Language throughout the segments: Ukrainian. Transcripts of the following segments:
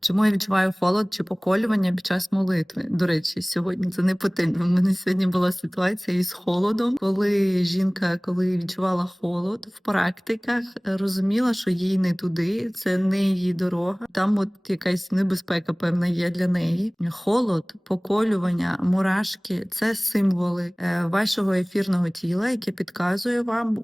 Чому я відчуваю холод чи поколювання під час молитви? До речі, сьогодні це не по темі. У мене сьогодні була ситуація із холодом, коли жінка, коли відчувала холод в практиках, розуміла, що їй не туди, це не її дорога. Там от якась небезпека певна є для неї. Холод, поколювання, мурашки це символи е, вашого ефірного тіла, яке підказує вам: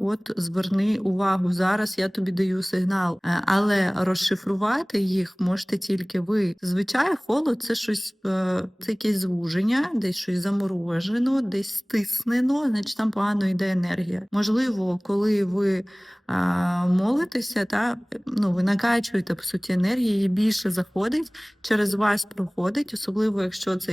от зверни увагу. Зараз я тобі даю сигнал, Е, але розшифрувати їх можете тільки ви. Зазвичай холод це щось, е, це якесь звуження, десь щось заморожено, десь стиснено, значить там погано йде енергія. Можливо, коли ви а, молитеся, та ну ви накачуєте по суті енергії, її більше заходить, через вас проходить, особливо якщо це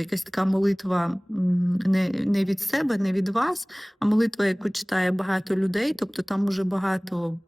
якась така молитва не, не від себе, не від вас, а молитва, яку читає багато людей, тобто там уже багато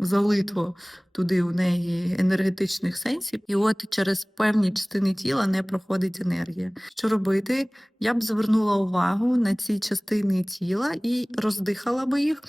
залито туди у неї енергетичних сенсів, і от через певні частини тіла не проходить енергія. Що робити? Я б звернула увагу на ці частини тіла і роздихала би їх.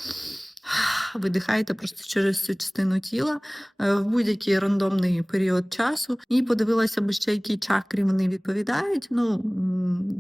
Видихаєте просто через цю частину тіла е, в будь-який рандомний період часу, і подивилася б ще, які чакрі вони відповідають. Ну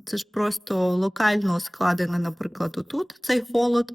це ж просто локально складене, наприклад, отут цей холод,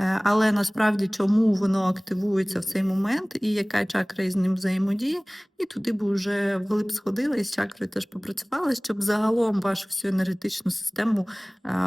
Е, але насправді чому воно активується в цей момент, і яка чакра із ним взаємодіє, і туди б вже вглиб сходила і з чакрою теж попрацювала, щоб загалом вашу всю енергетичну систему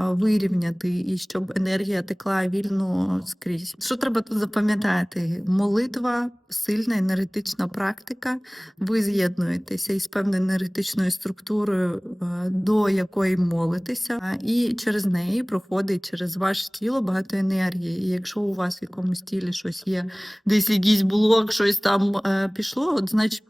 вирівняти, і щоб енергія текла вільно скрізь. Що треба тут запам'ятати? Молитва, сильна енергетична практика. Ви з'єднуєтеся із певною енергетичною структурою, е, до якої молитеся, і через неї проходить через ваше тіло багато енергії. І якщо у вас в якомусь тілі щось є, десь якийсь блок, щось там е, пішло, от значить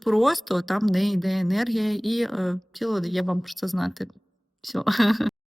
просто там не йде енергія, і е, тіло дає вам про це знати. Все.